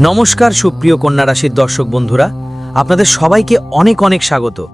নমস্কার, সুপ্রিয় কন্যা রাশির দর্শক বন্ধুরা। আপনাদের সবাইকে অনেক অনেক স্বাগত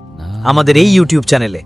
আমাদের এই ইউটিউব চ্যানেলে।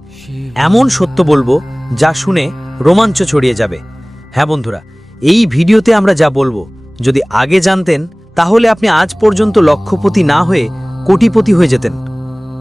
এমন সত্য বলব যা শুনে রোমাঞ্চ ছড়িয়ে যাবে। হ্যাঁ বন্ধুরা, এই ভিডিওতে আমরা যা বলব, যদি আগে জানতেন, তাহলে আপনি আজ পর্যন্ত লক্ষপতি না হয়ে কোটিপতি হয়ে যেতেন।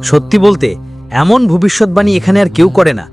সত্যি বলতে, এমন ভবিষ্যৎবাণী এখানে আর কেউ করে না।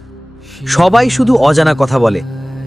সবাই শুধু অজানা কথা বলে।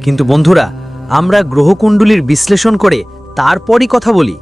কিন্তু বন্ধুরা, আমরা গ্রহকুণ্ডলীর বিশ্লেষণ করে তারপরই কথা বলি।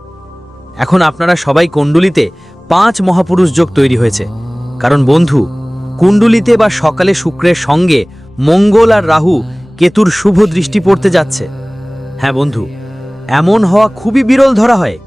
এখন আপনারা সবাই কুণ্ডুলিতে পাঁচ মহাপুরুষ যোগ তৈরি হয়েছে। কারণ বন্ধু, কুণ্ডুলিতে বা সকালে শুক্রের সঙ্গে মঙ্গল আর রাহু কেতুর শুভ দৃষ্টি পড়তে যাচ্ছে। হ্যাঁ বন্ধু, এমন হওয়া খুবই বিরল ধরা হয়।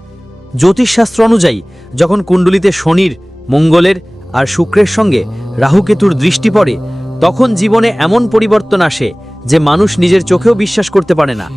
জ্যোতিষশাস্ত্র অনুযায়ী, যখন কুণ্ডুলিতে শনির, মঙ্গলের আর শুক্রের সঙ্গে রাহু কেতুর দৃষ্টি পড়ে, তখন জীবনে এমন পরিবর্তন আসে যে মানুষ নিজের চোখেও বিশ্বাস করতে পারে না।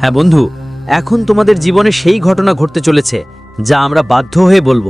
হ্যাঁ বন্ধু এখন তোমাদের জীবনে সেই ঘটনা ঘটতে চলেছে, যা আমরা বাধ্য হয়ে বলব।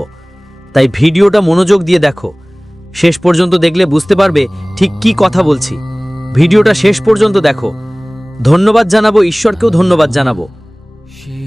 তাই ভিডিওটা মনোযোগ দিয়ে দেখো। শেষ পর্যন্ত দেখলে বুঝতে পারবে ঠিক কি কথা বলছি। ভিডিওটা শেষ পর্যন্ত দেখো। ধন্যবাদ জানাব, ঈশ্বরকেও ধন্যবাদ জানাব।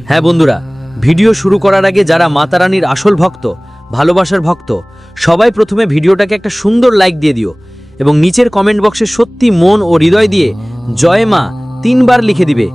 হ্যাঁ বন্ধুরা, ভিডিও শুরু করার আগে যারা মাতারানীর আসল ভক্ত, ভালোবাসার ভক্ত, সবাই প্রথমে ভিডিওটাকে একটা সুন্দর লাইক দিয়ে দিও এবং নিচের কমেন্ট বক্সে সত্যি মন ও হৃদয় দিয়ে জয় মা তিনবার লিখে দিবে,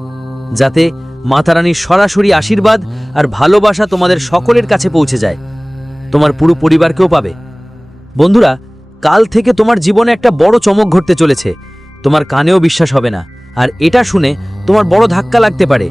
যাতে মাতারানীর সরাসরি আশীর্বাদ আর ভালোবাসা তোমাদের সকলের কাছে পৌঁছে যায়। তোমার পুরো পরিবারকেও পাবে। বন্ধুরা, কাল থেকে তোমার জীবনে একটা বড় চমক ঘটতে চলেছে। তোমার কানেও বিশ্বাস হবে না। আর এটা শুনে তোমার বড় ধাক্কা লাগতে পারে।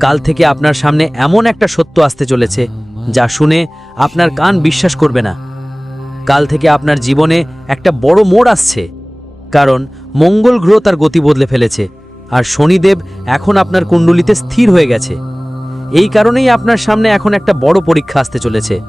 কাল থেকে আপনার সামনে এমন একটা সত্য আসতে চলেছে, যা শুনে আপনার কান বিশ্বাস করবে না। কাল থেকে আপনার জীবনে একটা বড় মোড় আসছে। কারণ মঙ্গল গ্রহ তার গতি বদলে ফেলেছে। আর শনিদেব এখন আপনার কুণ্ডলিতে স্থির হয়ে গেছে। এই কারণেই আপনার সামনে এখন একটা বড় পরীক্ষা আসতে চলেছে।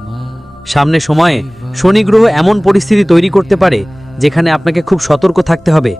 সামনে সময়ে শনি গ্রহ এমন পরিস্থিতি তৈরি করতে পারে, যেখানে আপনাকে খুব সতর্ক থাকতে হবে।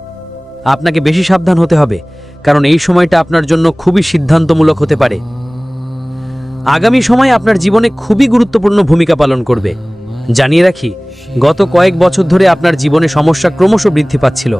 আপনাকে বেশি সাবধান হতে হবে, কারণ এই সময়টা আপনার জন্য খুবই সিদ্ধান্তমূলক হতে পারে। আগামী সময় আপনার জীবনে খুবই গুরুত্বপূর্ণ ভূমিকা পালন করবে। জানিয়ে রাখি, গত কয়েক বছর ধরে আপনার জীবনে সমস্যা ক্রমশ বৃদ্ধি পাচ্ছিল।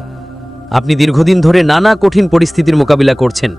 আপনি দীর্ঘদিন ধরে নানা কঠিন পরিস্থিতির মোকাবিলা করছেন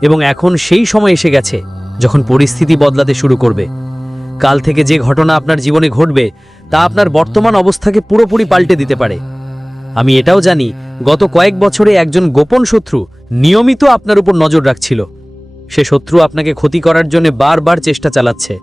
এবং এখন সেই সময় এসে গেছে যখন পরিস্থিতি বদলাতে শুরু করবে। কাল থেকে যে ঘটনা আপনার জীবনে ঘটবে, তা আপনার বর্তমান অবস্থাকে পুরোপুরি পাল্টে দিতে পারে। আমি এটাও জানি, গত কয়েক বছরে একজন গোপন শত্রু নিয়মিত আপনার উপর নজর রাখছিল। সে শত্রু আপনাকে ক্ষতি করার জন্য বারবার চেষ্টা চালাচ্ছে।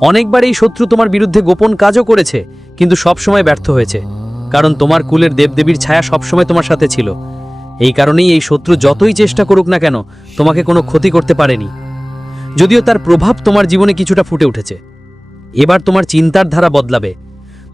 অনেকবার এই শত্রু তোমার বিরুদ্ধে গোপন কাজও করেছে, কিন্তু সবসময় ব্যর্থ হয়েছে। কারণ তোমার কুলের দেবদেবীর ছায়া সবসময় তোমার সাথে ছিল। এই কারণেই এই শত্রু যতই চেষ্টা করুক না কেন, তোমাকে কোনো ক্ষতি করতে পারেনি। যদিও তার প্রভাব তোমার জীবনে কিছুটা ফুটে উঠেছে। এবার তোমার চিন্তার ধারা বদলাবে।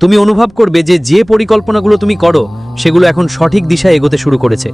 তুমি অনুভব করবে যে যে পরিকল্পনাগুলো তুমি করো, সেগুলো এখন সঠিক দিশায় এগোতে শুরু করেছে।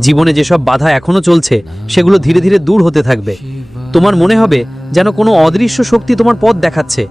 জীবনে যেসব বাধা এখনও চলছে, সেগুলো ধীরে ধীরে দূর হতে থাকবে। তোমার মনে হবে যেন কোনো অদৃশ্য শক্তি তোমার পথ দেখাচ্ছে।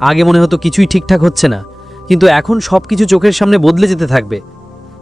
আগে মনে হতো কিছুই ঠিকঠাক হচ্ছে না। কিন্তু এখন সব কিছু চোখের সামনে বদলে যেতে থাকবে।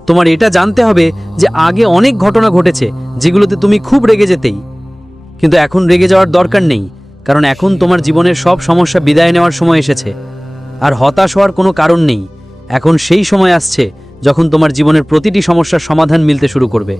তোমার এটা জানতে হবে যে আগে অনেক ঘটনা ঘটেছে, যেগুলোতে তুমি খুব রেগে যেতেই। কিন্তু এখন রেগে যাওয়ার দরকার নেই, কারণ এখন তোমার জীবনের সব সমস্যা বিদায় নেওয়ার সময় এসেছে। আর হতাশ হওয়ার কোনো কারণ নেই, এখন সেই সময় আসছে যখন তোমার জীবনের প্রতিটি সমস্যার সমাধান মিলতে শুরু করবে।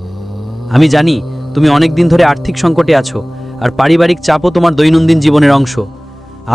আমি জানি তুমি অনেক দিন ধরে আর্থিক সংকটে আছো, আর পারিবারিক চাপও তোমার দৈনন্দিন জীবনের অংশ।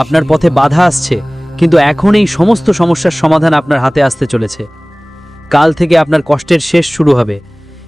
আপনার পথে বাধা আসছে কিন্তু এখন এই সমস্ত সমস্যার সমাধান আপনার হাতে আসতে চলেছে। কাল থেকে আপনার কষ্টের শেষ শুরু হবে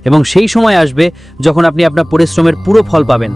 এবং সেই সময় আসবে যখন আপনি আপনার পরিশ্রমের পুরো ফল পাবেন।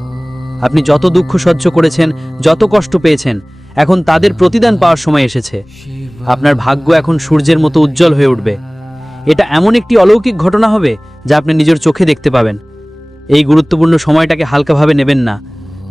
আপনি যত দুঃখ সহ্য করেছেন, যত কষ্ট পেয়েছেন, এখন তাদের প্রতিদান পাওয়ার সময় এসেছে। আপনার ভাগ্য এখন সূর্যের মতো উজ্জ্বল হয়ে উঠবে। এটা এমন একটি অলৌকিক ঘটনা হবে যা আপনি নিজের চোখে দেখতে পাবেন। এই গুরুত্বপূর্ণ সময়টাকে হালকাভাবে নেবেন না।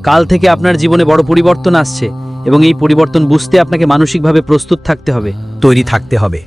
কাল থেকে আপনার জীবনে বড় পরিবর্তন আসছে। এবং এই পরিবর্তন বুঝতে আপনাকে মানসিকভাবে প্রস্তুত থাকতে হবে। তৈরি থাকতে হবে।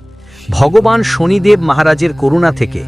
ভগবান শনিদেব মহারাজের করুণা থেকে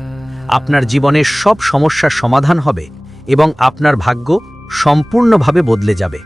আপনার জীবনের সব সমস্যার সমাধান হবে এবং আপনার ভাগ্য সম্পূর্ণভাবে বদলে যাবে।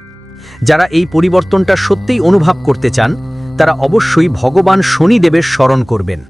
যারা এই পরিবর্তনটা সত্যিই অনুভব করতে চান, তারা অবশ্যই ভগবান শনিদেবের স্মরণ করবেন।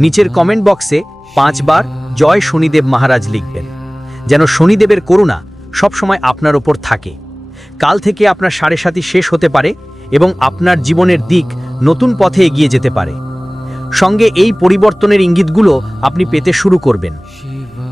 নিচের কমেন্ট বক্সে পাঁচবার জয় শনিদেব মহারাজ লিখবেন। যেন শনিদেবের করুণা সবসময় আপনার ওপর থাকে। কাল থেকে আপনার সাড়ে সাতি শেষ হতে পারে এবং আপনার জীবনের দিক নতুন পথে এগিয়ে যেতে পারে। সঙ্গে এই পরিবর্তনের ইঙ্গিতগুলো আপনি পেতে শুরু করবেন।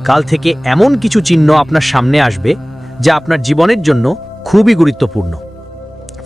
কাল থেকে এমন কিছু চিহ্ন আপনার সামনে আসবে যা আপনার জীবনের জন্য খুবই গুরুত্বপূর্ণ।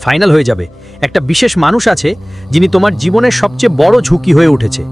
ফাইনাল হয়ে যাবে। একটা বিশেষ মানুষ আছে যিনি তোমার জীবনের সবচেয়ে বড় ঝুঁকি হয়ে উঠেছে।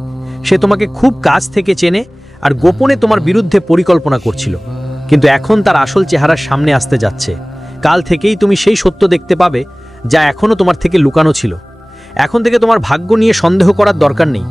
সে তোমাকে খুব কাছ থেকে চেনে আর গোপনে তোমার বিরুদ্ধে পরিকল্পনা করছিল। কিন্তু এখন তার আসল চেহারা সামনে আসতে যাচ্ছে। কাল থেকেই তুমি সেই সত্য দেখতে পাবে যা এখনও তোমার থেকে লুকানো ছিল। এখন থেকে তোমার ভাগ্য নিয়ে সন্দেহ করার দরকার নেই।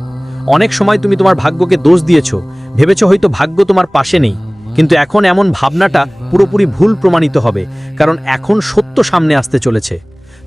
অনেক সময় তুমি তোমার ভাগ্যকে দোষ দিয়েছ, ভেবেছ হয়তো ভাগ্য তোমার পাশে নেই, কিন্তু এখন এমন ভাবনাটা পুরোপুরি ভুল প্রমাণিত হবে, কারণ এখন সত্য সামনে আসতে চলেছে।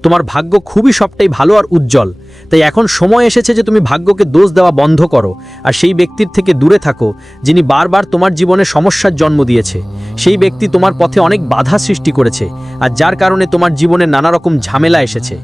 তোমার ভাগ্য খুবই সবটাই ভালো আর উজ্জ্বল। তাই এখন সময় এসেছে যে তুমি ভাগ্যকে দোষ দেওয়া বন্ধ করো, আর সেই ব্যক্তির থেকে দূরে থাকো, যিনি বারবার তোমার জীবনে সমস্যার জন্ম দিয়েছে। সেই ব্যক্তি তোমার পথে অনেক বাধা সৃষ্টি করেছে, আর যার কারণে তোমার জীবনে নানা রকম ঝামেলা এসেছে।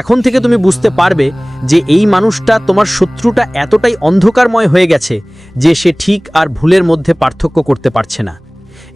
এখন থেকে তুমি বুঝতে পারবে যে এই মানুষটা তোমার শত্রুটা এতটাই অন্ধকারময় হয়ে গেছে যে সে ঠিক আর ভুলের মধ্যে পার্থক্য করতে পারছে না।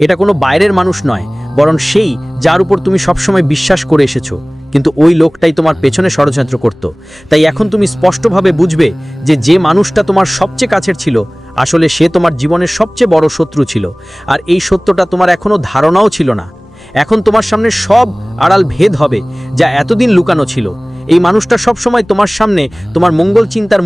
এটা কোনো বাইরের মানুষ নয়, বরং সেই যার উপর তুমি সবসময় বিশ্বাস করে এসেছ। কিন্তু ওই লোকটাই তোমার পেছনে ষড়যন্ত্র করত। তাই এখন তুমি স্পষ্টভাবে বুঝবে যে যে মানুষটা তোমার সবচেয়ে কাছের ছিল, আসলে সে তোমার জীবনের সবচেয়ে বড় শত্রু ছিল। আর এই সত্যটা তোমার এখনও ধারণাও ছিল না। এখন তোমার সামনে সব আড়াল ভেদ হবে যা এতদিন লুকানো ছিল। এই মানুষটা সব সময় তোমার সামনে তোমার মঙ্গল চিন্তার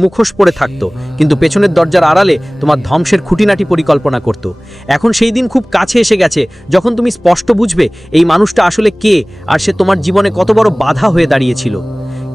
মুখোশ পড়ে থাকতো, কিন্তু পেছনের দরজার আড়ালে তোমার ধ্বংসের খুঁটিনাটি পরিকল্পনা করত। এখন সেই দিন খুব কাছে এসে গেছে, যখন তুমি স্পষ্ট বুঝবে এই মানুষটা আসলে কে আর সে তোমার জীবনে কত বড় বাধা হয়ে দাঁড়িয়েছিল।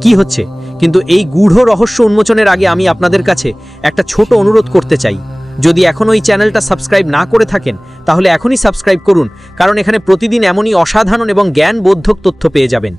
কি হচ্ছে? কিন্তু এই গূঢ় রহস্য উন্মোচনের আগে আমি আপনাদের কাছে একটা ছোট অনুরোধ করতে চাই। যদি এখনও এই চ্যানেলটা সাবস্ক্রাইব না করে থাকেন, তাহলে এখনই সাবস্ক্রাইব করুন, কারণ এখানে প্রতিদিন এমনই অসাধারণ এবং জ্ঞানবোধক তথ্য পেয়ে যাবেন।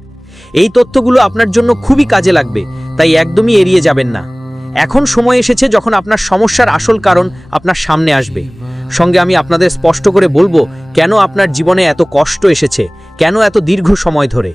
এই তথ্যগুলো আপনার জন্য খুবই কাজে লাগবে, তাই একদমই এড়িয়ে যাবেন না। এখন সময় এসেছে যখন আপনার সমস্যার আসল কারণ আপনার সামনে আসবে। সঙ্গে আমি আপনাদের স্পষ্ট করে বলব, কেন আপনার জীবনে এত কষ্ট এসেছে? কেন এত দীর্ঘ সময় ধরে?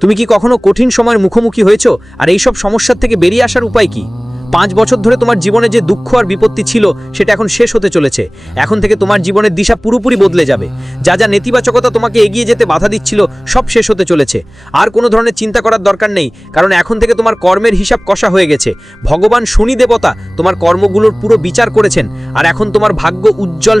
তুমি কি কখনো কঠিন সময়ের মুখোমুখি হয়েছো? আর এইসব সমস্যার থেকে বেরিয়ে আসার উপায় কি? পাঁচ বছর ধরে তোমার জীবনে যে দুঃখ আর বিপত্তি ছিল, সেটা এখন শেষ হতে চলেছে। এখন থেকে তোমার জীবনের দিশা পুরোপুরি বদলে যাবে। যা যা নেতিবাচকতা তোমাকে এগিয়ে যেতে বাধা দিচ্ছিল, সব শেষ হতে চলেছে। আর কোনো ধরনের চিন্তা করার দরকার নেই, কারণ এখন থেকে তোমার কর্মের হিসাব কষা হয়ে গেছে। ভগবান শনি দেবতা তোমার কর্মগুলোর পুরো বিচার করেছেন, আর এখন তোমার ভাগ্য উজ্জ্বল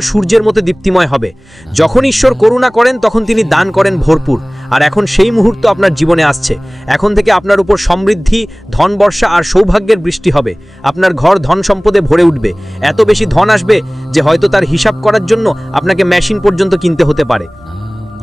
সূর্যের মতো দীপ্তিময় হবে। যখন ঈশ্বর করুণা করেন, তখন তিনি দান করেন ভরপুর। আর এখন সেই মুহূর্ত আপনার জীবনে আসছে। এখন থেকে আপনার উপর সমৃদ্ধি, ধন বর্ষা আর সৌভাগ্যের বৃষ্টি হবে। আপনার ঘর ধন সম্পদে ভরে উঠবে। এত বেশি ধন আসবে যে হয়তো তার হিসাব করার জন্য আপনাকে মেশিন পর্যন্ত কিনতে হতে পারে।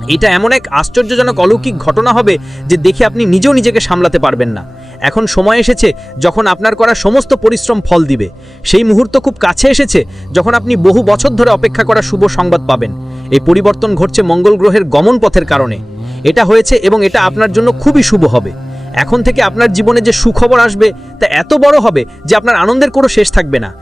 এটা এমন এক আশ্চর্যজনক অলৌকিক ঘটনা হবে যে দেখে আপনি নিজেও নিজেকে সামলাতে পারবেন না। এখন সময় এসেছে যখন আপনার করা সমস্ত পরিশ্রম ফল দিবে। সেই মুহূর্ত খুব কাছে এসেছে যখন আপনি বহু বছর ধরে অপেক্ষা করা শুভ সংবাদ পাবেন। এই পরিবর্তন ঘটছে মঙ্গল গ্রহের গমন পথের কারণে। এটা হয়েছে এবং এটা আপনার জন্য খুবই শুভ হবে। এখন থেকে আপনার জীবনে যে সুখবর আসবে, তা এত বড় হবে যে আপনার আনন্দের কোনো শেষ থাকবে না।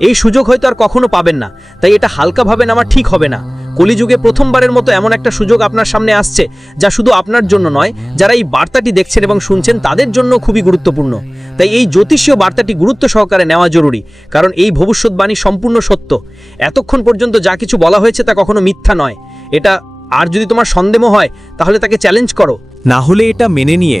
এই সুযোগ হয়তো আর কখনো পাবেন না। তাই এটা হালকাভাবে নেওয়া ঠিক হবে না। কলিযুগে প্রথমবারের মতো এমন একটা সুযোগ আপনার সামনে আসছে, যা শুধু আপনার জন্য নয়, যারা এই বার্তাটি দেখছেন এবং শুনছেন তাদের জন্য খুবই গুরুত্বপূর্ণ। তাই এই জ্যোতিষীয় বার্তাটি গুরুত্ব সহকারে নেওয়া জরুরি, কারণ এই ভবিষ্যৎবাণী সম্পূর্ণ সত্য। এতক্ষণ পর্যন্ত যা কিছু বলা হয়েছে তা কখনো মিথ্যা নয়। এটা আর যদি তোমার সন্দেহ হয়, তাহলে তাকে চ্যালেঞ্জ করো। না হলে এটা মেনে নিয়ে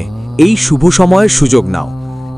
এই শুভ সময়ের সুযোগ নাও।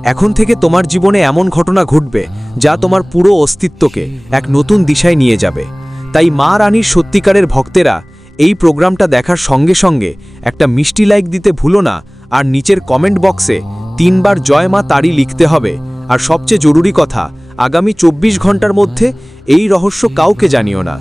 এখন থেকে তোমার জীবনে এমন ঘটনা ঘটবে যা তোমার পুরো অস্তিত্বকে এক নতুন দিশায় নিয়ে যাবে। তাই মা রানীর সত্যিকারের ভক্তেরা এই প্রোগ্রামটা দেখার সঙ্গে সঙ্গে একটা মিষ্টি লাইক দিতে ভুলো না, আর নিচের কমেন্ট বক্সে তিনবার জয় মা তারি লিখতে হবে। আর সবচেয়ে জরুরি কথা, আগামী চব্বিশ ঘণ্টার মধ্যে এই রহস্য কাউকে জানিও না।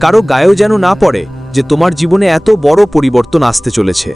কারও গায়েও যেন না পড়ে যে তোমার জীবনে এত বড় পরিবর্তন আসতে চলেছে।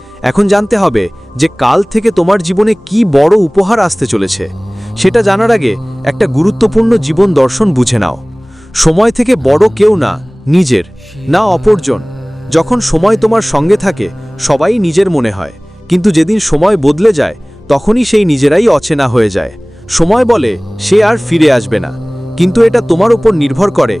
এখন জানতে হবে যে কাল থেকে তোমার জীবনে কি বড় উপহার আসতে চলেছে। সেটা জানার আগে একটা গুরুত্বপূর্ণ জীবন দর্শন বুঝে নাও। সময় থেকে বড় কেউ না, নিজের, না অপরজন। যখন সময় তোমার সঙ্গে থাকে, সবাই নিজের মনে হয়। কিন্তু যেদিন সময় বদলে যায়, তখনই সেই নিজেরাই অচেনা হয়ে যায়। সময় বলে, সে আর ফিরে আসবে না। কিন্তু এটা তোমার উপর নির্ভর করে,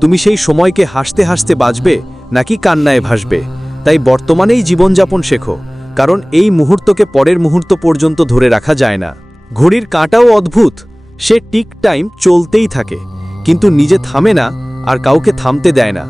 তুমি সেই সময়কে হাসতে হাসতে বাঁচবে নাকি কান্নায় ভাসবে। তাই বর্তমানেই জীবনযাপন শেখো, কারণ এই মুহূর্তকে পরের মুহূর্ত পর্যন্ত ধরে রাখা যায় না। ঘড়ির কাঁটাও অদ্ভুত, সে টিক টাইম চলতেই থাকে, কিন্তু নিজে থামে না, আর কাউকে থামতে দেয় না।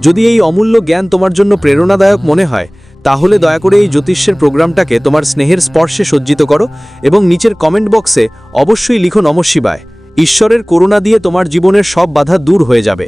যদি এই অমূল্য জ্ঞান তোমার জন্য প্রেরণাদায়ক মনে হয়, তাহলে দয়া করে এই জ্যোতিষ্যের প্রোগ্রামটাকে তোমার স্নেহের স্পর্শে সজ্জিত করো এবং নিচের কমেন্ট বক্সে অবশ্যই লিখো নমশিবায় ঈশ্বরের করুণা দিয়ে তোমার জীবনের সব বাধা দূর হয়ে যাবে।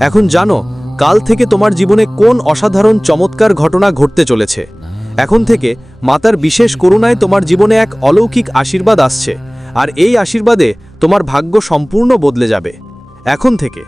এখন জানো কাল থেকে তোমার জীবনে কোন অসাধারণ চমৎকার ঘটনা ঘটতে চলেছে? এখন থেকে মাতার বিশেষ করুণায় তোমার জীবনে এক অলৌকিক আশীর্বাদ আসছে, আর এই আশীর্বাদে তোমার ভাগ্য সম্পূর্ণ বদলে যাবে। এখন থেকে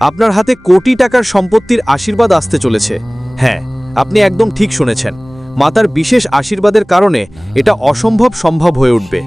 আপনার হাতে কোটি টাকার সম্পত্তির আশীর্বাদ আসতে চলেছে। হ্যাঁ আপনি একদম ঠিক শুনেছেন। মাতার বিশেষ আশীর্বাদের কারণে এটা অসম্ভব সম্ভব হয়ে উঠবে।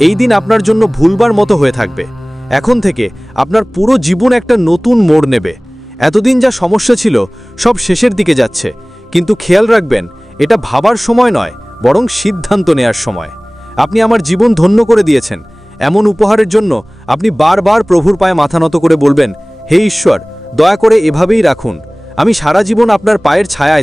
এই দিন আপনার জন্য ভুলবার মতো হয়ে থাকবে। এখন থেকে আপনার পুরো জীবন একটা নতুন মোড় নেবে। এতদিন যা সমস্যা ছিল, সব শেষের দিকে যাচ্ছে। কিন্তু খেয়াল রাখবেন, এটা ভাবার সময় নয়, বরং সিদ্ধান্ত নেয়ার সময়। আপনি আমার জীবন ধন্য করে দিয়েছেন। এমন উপহারের জন্য আপনি বারবার প্রভুর পায়ে মাথা নত করে বলবেন, হে ঈশ্বর, দয়া করে এভাবেই রাখুন। আমি সারা জীবন আপনার পায়ের ছায়ায়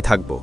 থাকব।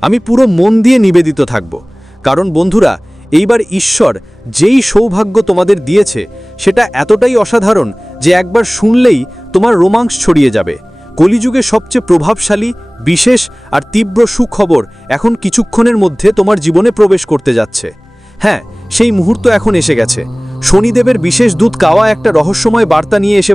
আমি পুরো মন দিয়ে নিবেদিত থাকব। কারণ বন্ধুরা এইবার ঈশ্বর যেই সৌভাগ্য তোমাদের দিয়েছে, সেটা এতটাই অসাধারণ যে একবার শুনলেই তোমার রোমাঞ্চ ছড়িয়ে যাবে। কলিযুগে সবচেয়ে প্রভাবশালী, বিশেষ আর তীব্র সুখবর এখন কিছুক্ষণের মধ্যে তোমার জীবনে প্রবেশ করতে যাচ্ছে। হ্যাঁ সেই মুহূর্ত এখন এসে গেছে। শনিদেবের বিশেষ দূত কাওয়া একটা রহস্যময় বার্তা নিয়ে এসে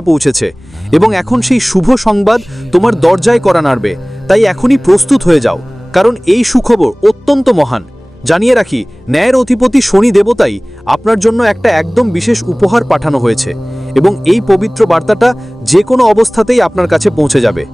পৌঁছেছে এবং এখন সেই শুভ সংবাদ তোমার দরজায় করা নাড়বে। তাই এখনই প্রস্তুত হয়ে যাও, কারণ এই সুখবর অত্যন্ত মহান। জানিয়ে রাখি, ন্যায়ের অধিপতি শনি দেবতাই আপনার জন্য একটা একদম বিশেষ উপহার পাঠানো হয়েছে এবং এই পবিত্র বার্তাটা যে কোনো অবস্থাতেই আপনার কাছে পৌঁছে যাবে।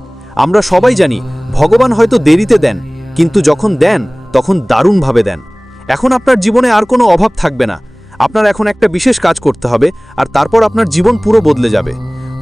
আমরা সবাই জানি, ভগবান হয়তো দেরিতে দেন, কিন্তু যখন দেন, তখন দারুণভাবে দেন। এখন আপনার জীবনে আর কোনো অভাব থাকবে না। আপনার এখন একটা বিশেষ কাজ করতে হবে, আর তারপর আপনার জীবন পুরো বদলে যাবে।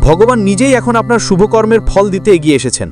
ভগবান নিজেই এখন আপনার শুভকর্মের ফল দিতে এগিয়ে এসেছেন।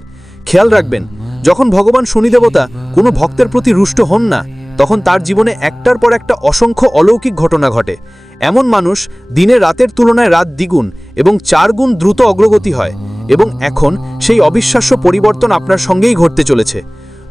খেয়াল রাখবেন, যখন ভগবান শনিদেবতা কোনো ভক্তের প্রতি রুষ্ট হন না তখন তার জীবনে একটার পর একটা অসংখ্য অলৌকিক ঘটনা ঘটে। এমন মানুষ দিনে রাতের তুলনায় রাত দ্বিগুণ এবং চার গুণ দ্রুত অগ্রগতি হয় এবং এখন সেই অবিশ্বাস্য পরিবর্তন আপনার সঙ্গেই ঘটতে চলেছে।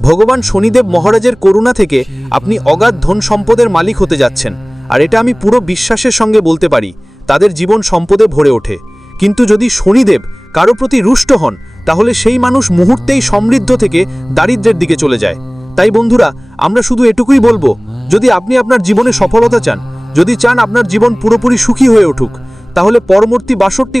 ভগবান শনিদেব মহারাজের করুণা থেকে আপনি অগাধ ধন সম্পদের মালিক হতে যাচ্ছেন। আর এটা আমি পুরো বিশ্বাসের সঙ্গে বলতে পারি, তাদের জীবন সম্পদে ভরে ওঠে। কিন্তু যদি শনিদেব কারও প্রতি রুষ্ট হন, তাহলে সেই মানুষ মুহূর্তেই সমৃদ্ধ থেকে দারিদ্রের দিকে চলে যায়। তাই বন্ধুরা, আমরা শুধু এটুকুই বলব, যদি আপনি আপনার জীবনে সফলতা চান, যদি চান আপনার জীবন পুরোপুরি সুখী হয়ে উঠুক, তাহলে পরবর্তী বাষট্টি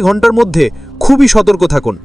ঘণ্টার মধ্যে খুবই সতর্ক থাকুন।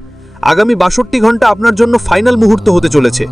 আগামী বাষট্টি ঘণ্টা আপনার জন্য ফাইনাল মুহূর্ত হতে চলেছে।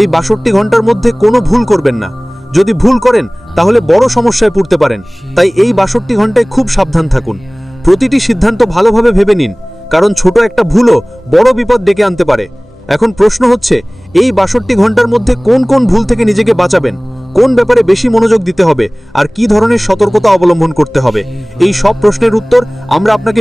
এই বাষট্টি ঘণ্টার মধ্যে কোনো ভুল করবেন না। যদি ভুল করেন, তাহলে বড় সমস্যায় পড়তে পারেন। তাই এই বাষট্টি ঘন্টায় খুব সাবধান থাকুন। প্রতিটি সিদ্ধান্ত ভালোভাবে ভেবে নিন, কারণ ছোট একটা ভুলও বড় বিপদ ডেকে আনতে পারে। এখন প্রশ্ন হচ্ছে, এই বাষট্টি ঘণ্টার মধ্যে কোন কোন ভুল থেকে নিজেকে বাঁচাবেন? কোন ব্যাপারে বেশি মনোযোগ দিতে হবে? আর কি ধরনের সতর্কতা অবলম্বন করতে হবে? এই সব প্রশ্নের উত্তর আমরা আপনাকে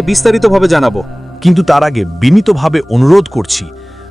বিস্তারিতভাবে জানাব। কিন্তু তার আগে বিনীতভাবে অনুরোধ করছি,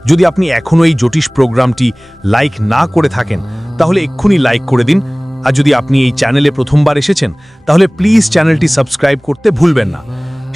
যদি আপনি এখনও এই জ্যোতিষ প্রোগ্রামটি লাইক না করে থাকেন, তাহলে এক্ষুনি লাইক করে দিন। আর যদি আপনি এই চ্যানেলে প্রথমবার এসেছেন, তাহলে প্লিজ চ্যানেলটি সাবস্ক্রাইব করতে ভুলবেন না।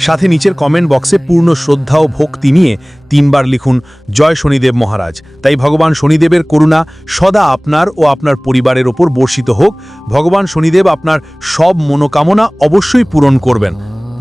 সাথে নিচের কমেন্ট বক্সে পূর্ণ শ্রদ্ধা ও ভক্তি নিয়ে তিনবার লিখুন, জয় শনিদেব মহারাজ। তাই ভগবান শনিদেবের করুণা সদা আপনার ও আপনার পরিবারের ওপর বর্ষিত হোক। ভগবান শনিদেব আপনার সব মনোকামনা অবশ্যই পূরণ করবেন।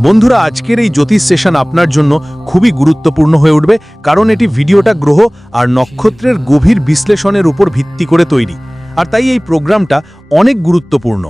বন্ধুরা, আজকের এই জ্যোতিষ সেশন আপনার জন্য খুবই গুরুত্বপূর্ণ হয়ে উঠবে, কারণ এটি ভিডিওটা গ্রহ আর নক্ষত্রের গভীর বিশ্লেষণের উপর ভিত্তি করে তৈরি। আর তাই এই প্রোগ্রামটা অনেক গুরুত্বপূর্ণ।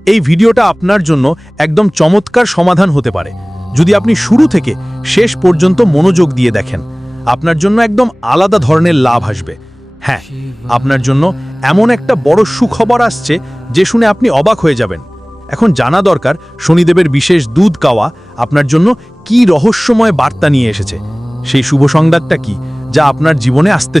এই ভিডিওটা আপনার জন্য একদম চমৎকার সমাধান হতে পারে। যদি আপনি শুরু থেকে শেষ পর্যন্ত মনোযোগ দিয়ে দেখেন, আপনার জন্য একদম আলাদা ধরনের লাভ আসবে। হ্যাঁ আপনার জন্য এমন একটা বড় সুখবর আসছে যে শুনে আপনি অবাক হয়ে যাবেন। এখন জানা দরকার, শনিদেবের বিশেষ দুধ কাওয়া আপনার জন্য কি রহস্যময় বার্তা নিয়ে এসেছে। সেই শুভ সংবাদটা কি যা আপনার জীবনে আসতে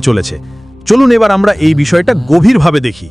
চলেছে। চলুন এবার আমরা এই বিষয়টা গভীরভাবে দেখি।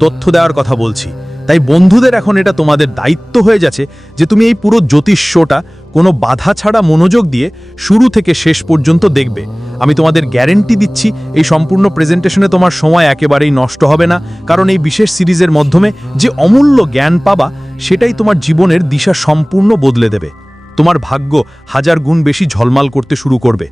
তথ্য দেওয়ার কথা বলছি। তাই বন্ধুদের এখন এটা তোমাদের দায়িত্ব হয়ে যাচ্ছে যে তুমি এই পুরো জ্যোতিষ শোটা কোনো বাধা ছাড়া মনোযোগ দিয়ে শুরু থেকে শেষ পর্যন্ত দেখবে। আমি তোমাদের গ্যারেন্টি দিচ্ছি, এই সম্পূর্ণ প্রেজেন্টেশনে তোমার সময় একেবারেই নষ্ট হবে না, কারণ এই বিশেষ সিরিজের মাধ্যমে যে অমূল্য জ্ঞান পাবা, সেটাই তোমার জীবনের দিশা সম্পূর্ণ বদলে দেবে। তোমার ভাগ্য হাজার গুণ বেশি ঝলমাল করতে শুরু করবে।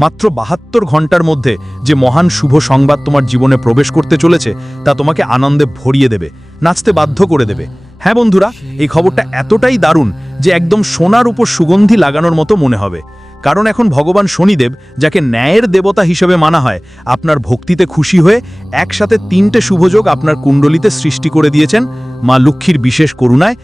মাত্র বাহাত্তর ঘণ্টার মধ্যে যে মহান শুভ সংবাদ তোমার জীবনে প্রবেশ করতে চলেছে, তা তোমাকে আনন্দে ভরিয়ে দেবে, নাচতে বাধ্য করে দেবে। হ্যাঁ বন্ধুরা, এই খবরটা এতটাই দারুণ যে একদম সোনার উপর সুগন্ধি লাগানোর মতো মনে হবে। কারণ এখন ভগবান শনিদেব, যাকে ন্যায়ের দেবতা হিসেবে মানা হয়, আপনার ভক্তিতে খুশি হয়ে একসাথে তিনটে শুভযোগ আপনার কুণ্ডলিতে সৃষ্টি করে দিয়েছেন। মা লক্ষ্মীর বিশেষ করুণায়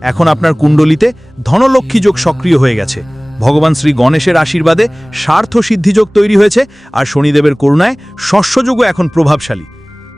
এখন আপনার কুণ্ডলিতে ধনলক্ষ্মী যোগ সক্রিয় হয়ে গেছে। ভগবান শ্রী গণেশের আশীর্বাদে স্বার্থ সিদ্ধিযোগ তৈরি হয়েছে, আর শনিদেবের করুণায় শস্যযোগও এখন প্রভাবশালী।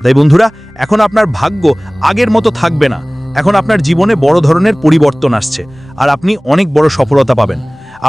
তাই বন্ধুরা, এখন আপনার ভাগ্য আগের মতো থাকবে না। এখন আপনার জীবনে বড় ধরনের পরিবর্তন আসছে, আর আপনি অনেক বড় সফলতা পাবেন।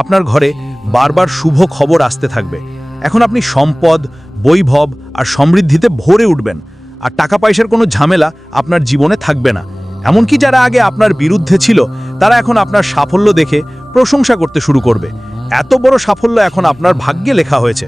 আপনার ঘরে বারবার শুভ খবর আসতে থাকবে। এখন আপনি সম্পদ, বৈভব আর সমৃদ্ধিতে ভরে উঠবেন, আর টাকা পয়সার কোনো ঝামেলা আপনার জীবনে থাকবে না। এমনকি যারা আগে আপনার বিরুদ্ধে ছিল, তারা এখন আপনার সাফল্য দেখে প্রশংসা করতে শুরু করবে। এত বড় সাফল্য এখন আপনার ভাগ্যে লেখা হয়েছে।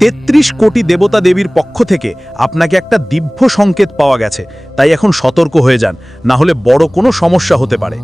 তেত্রিশ কোটি দেবতা দেবীর পক্ষ থেকে আপনাকে একটা দিব্য সংকেত পাওয়া গেছে। তাই এখন সতর্ক হয়ে যান, না হলে বড় কোনো সমস্যা হতে পারে।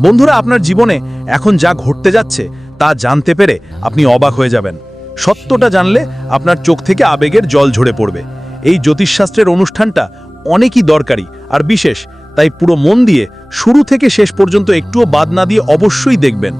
বন্ধুরা, আপনার জীবনে এখন যা ঘটতে যাচ্ছে তা জানতে পেরে আপনি অবাক হয়ে যাবেন। সত্যটা জানলে আপনার চোখ থেকে আবেগের জল ঝরে পড়বে। এই জ্যোতিষশাস্ত্রের অনুষ্ঠানটা অনেকই দরকারি আর বিশেষ, তাই পুরো মন দিয়ে শুরু থেকে শেষ পর্যন্ত একটুও বাদ না দিয়ে অবশ্যই দেখবেন।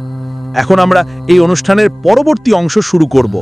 এখন আমরা এই অনুষ্ঠানের পরবর্তী অংশ শুরু করব।